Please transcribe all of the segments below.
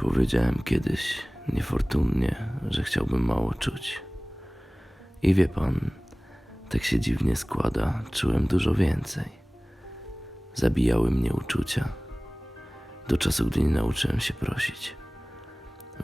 Powiedziałem kiedyś, niefortunnie, że chciałbym mało czuć. I wie pan, tak się dziwnie składa, czułem dużo więcej. Zabijały mnie uczucia, do czasu, gdy nie nauczyłem się prosić.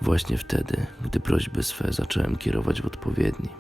Właśnie wtedy, gdy prośby swe zacząłem kierować w odpowiednim,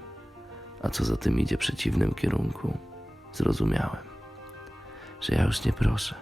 a co za tym idzie przeciwnym kierunku, zrozumiałem, że ja już nie proszę.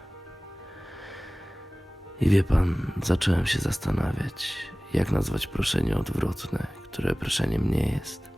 I wie pan, zacząłem się zastanawiać, jak nazwać proszenie odwrotne, które proszeniem nie jest.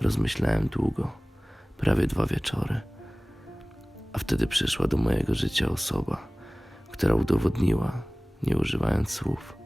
Rozmyślałem długo, prawie dwa wieczory, a wtedy przyszła do mojego życia osoba, która udowodniła, nie używając słów,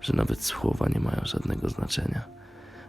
że nawet słowa nie mają żadnego znaczenia,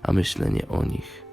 a myślenie o nich,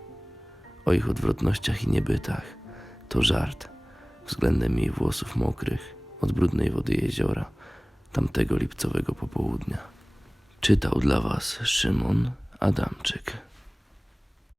o ich odwrotnościach i niebytach, to żart względem jej włosów mokrych od brudnej wody jeziora tamtego lipcowego popołudnia. Czytał dla Was Szymon Adamczyk.